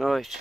Right.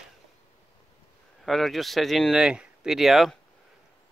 As I just said in the video,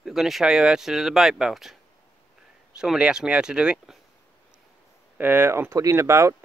we're going to show you how to do the bait boat. Somebody asked me how to do it. Uh, I'm putting the boat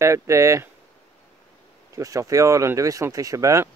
out there just off the island. There is some fish about.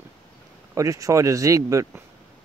I just tried a zig, but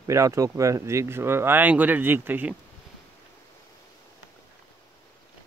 without talking about zigs, I ain't good at zig fishing.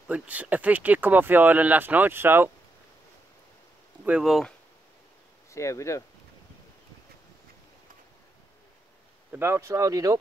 But a fish did come off the island last night, so we will see how we do. The boat's loaded up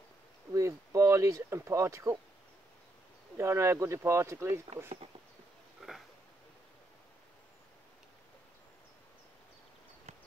with boilies and particle. Don't know how good the particle is because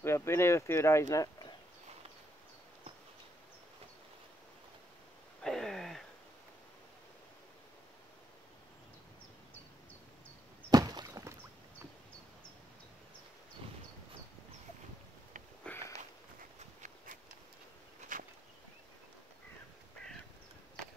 we have been here a few days now.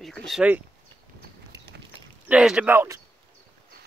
You can see, there's the boat.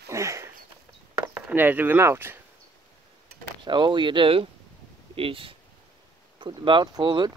And there's the remote. So all you do is put the boat forward.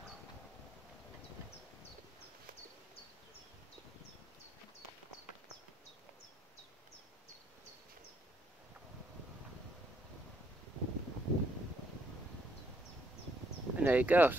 And there it goes.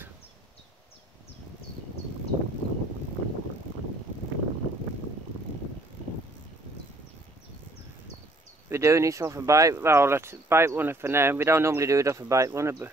We're doing this off a bait, well a bait runner for now. We don't normally do it off a bait runner, but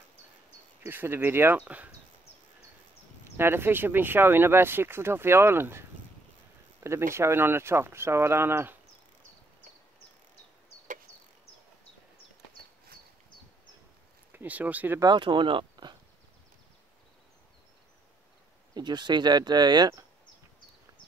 just for the video. Now the fish have been showing about six foot off the island, but they've been showing on the top, so I don't know. Can you still see the boat or not? You just see that there, yeah?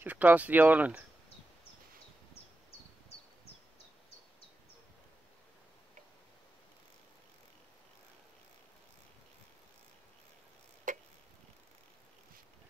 Just close to the island.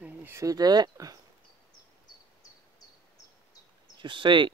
You see that? Just see it.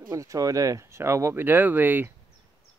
I'm going to try there. So what we do, we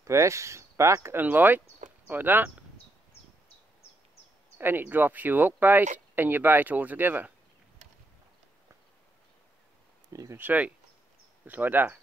press back and right, like that. And it drops your hook bait and your bait all together. You can see, just like that.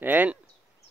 Then,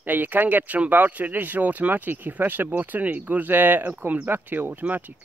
now you can get some boats, this is automatic. You press a button, it goes there and comes back to you automatic.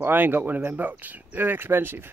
But I ain't got one of them boats. They're expensive.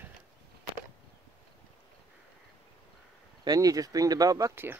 Then you just bring the boat back to you.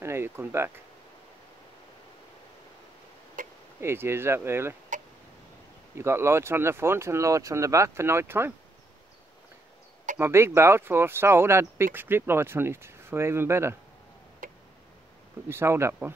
And now you come back. Easy as that really. You got lights on the front and lights on the back for night time. My big boat for sold had big strip lights on it for even better. But we sold that one.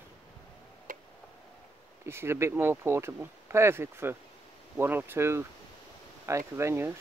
This is a bit more portable. Perfect for one or two acre venues.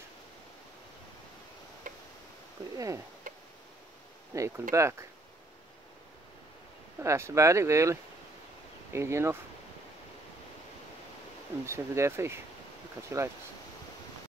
But yeah, now you come back. That's about it really. Easy enough. And see if we get a fish. Catch you later.